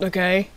Okay.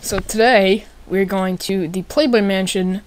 So today we're going to the Playboy Mansion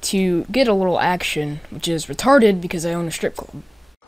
to get a little action, which is retarded because I own a strip club.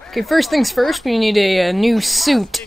Okay, first things first, we need a, a new suit.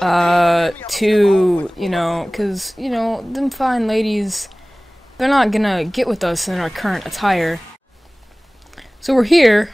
Uh, to, you know, because, you know, them fine ladies, they're not gonna get with us in our current attire. So we're here.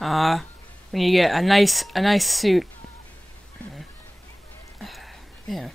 Uh, when you get a nice, a nice suit. Yeah.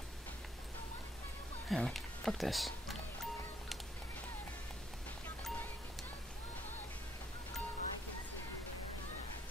Oh, fuck this.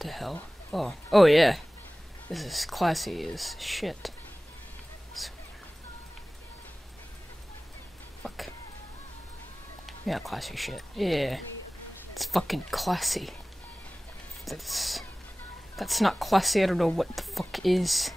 The hell? Oh, oh yeah. This is classy as shit. Fuck. Yeah, classy shit. Yeah. It's fucking classy. That's that's not classy. I don't know what the fuck is.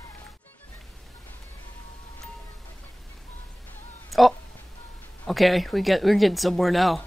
Okay, we get we're getting somewhere now.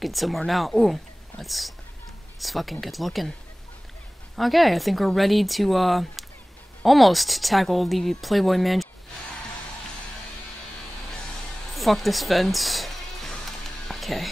Get somewhere now. Ooh, that's that's fucking good looking. Okay, I think we're ready to uh almost tackle the Playboy Mansion. Fuck this fence. Okay.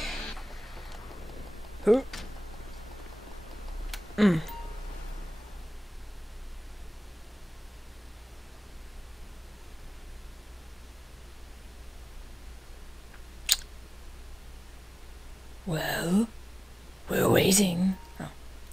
Who? Mm. Well, we're waiting.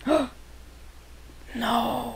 Oh. no.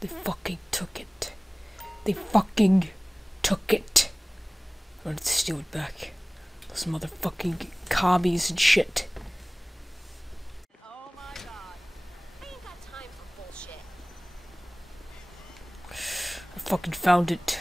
They fucking took it. They fucking took it. I'm gonna steal it back. Those motherfucking commies and shit. Oh my god. I ain't got time for bullshit. I fucking found it.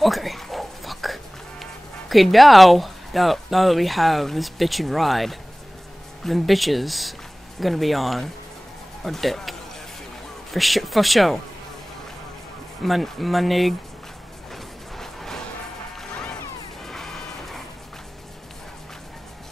Oh okay. Fuck. Okay, now, now, now that we have this bitchin' ride, then bitches gonna be on our dick. For sure, for sure. My, my nig.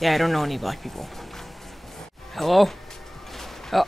Yeah, I don't know any black people. Hello? Oh,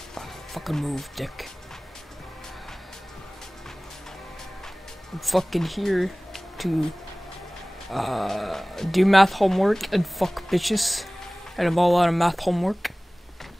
fucking move, dick. I'm fucking here to uh, do math homework and fuck bitches. And I'm all out of math homework.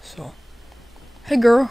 So, hey girl.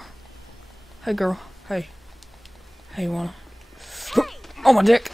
Hey girl. Hey. Hey, you wanna? Oh my dick.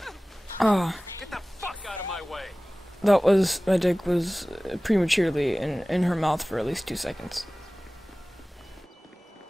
Ah. Get the fuck out of my way! That was my dick was prematurely in in her mouth for at least two seconds.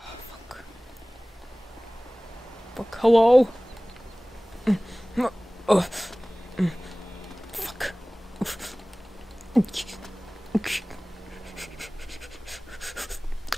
Oh, fuck. Fuck. Hello. Mm, oh, mm, Fuck.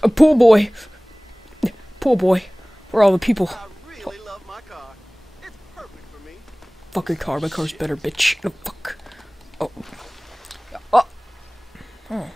A pool boy. Pool boy. Where all the people? I really love my car. It's perfect for me. Fuck your car. My car's better, bitch. No, fuck. Oh. Oh. Oh.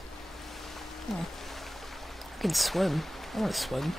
Oh. I can swim. I want to swim.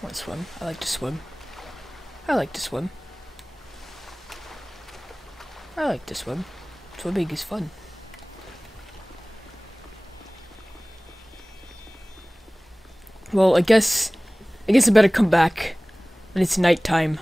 I want to swim. I like to swim. I like to swim. I like to swim. Swimming is fun. Well, I guess, I guess I better come back when it's nighttime,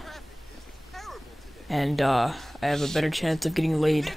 and uh, I have a better chance of getting laid.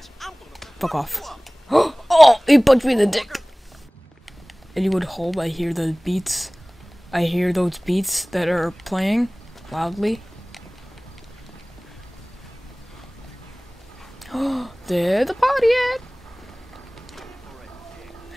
Fuck off. oh, he punched me in the dick. Anyone home? I hear the beats. I hear those beats that are playing loudly. Oh, there the party at.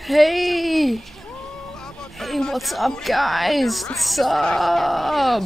Hey, hey, what's up, guys? What's up?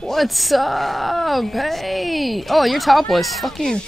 What's up? Hey. Oh, you're topless. Fuck you.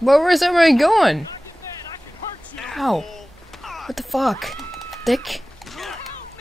Where's everybody going? Ow. What the fuck? Dick?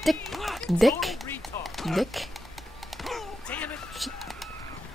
Dick? Dick? Dick?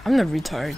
I'm the retard.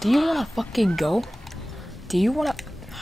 Do you wanna fucking go? Do you wanna-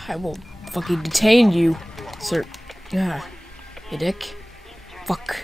I will fucking detain you, sir. Yeah, you dick. Fuck.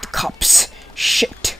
The cops. Shit.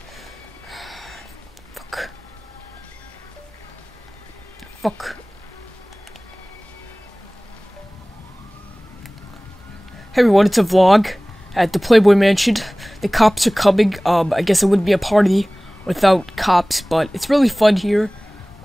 Fuck. Fuck. Hey everyone, it's a vlog at the Playboy Mansion. The cops are coming. Um, I guess it would be a party without cops, but it's really fun here.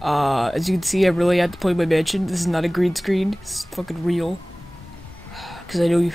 Uh, as you can see, I really had to Playboy Mansion. This is not a green screen. It's fucking real. Because I know you,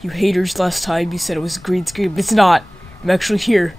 you haters last time you said it was a green screen, but it's not. I'm actually here,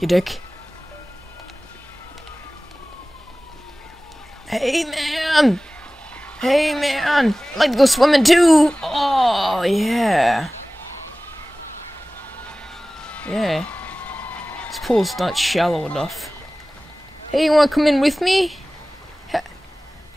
you dick. Hey man! Hey man! I'd like to go swimming too! Oh, yeah. Yeah. Pool's not shallow enough. Hey, you wanna come in with me? He-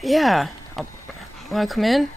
yeah. I'll, wanna come in?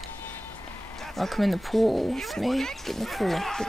Wanna come in the pool with me? Get in the pool. Get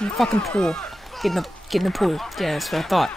in, the fucking pool. Get in the, get in the pool. Yeah, that's what I thought.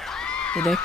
You dick.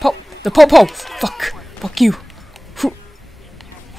Po! The po-po! Fuck! Fuck you! Who?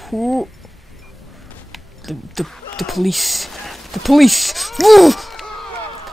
Who? The, the, the police. The police! Woo!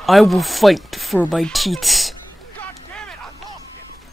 I will fight for my teeth.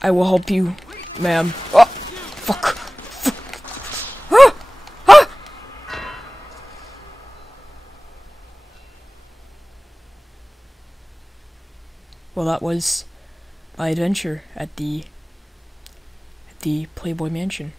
I will help you, ma'am. Oh, fuck. Fuck. Ah! Ah! Well, that was my adventure at the at the Playboy Mansion.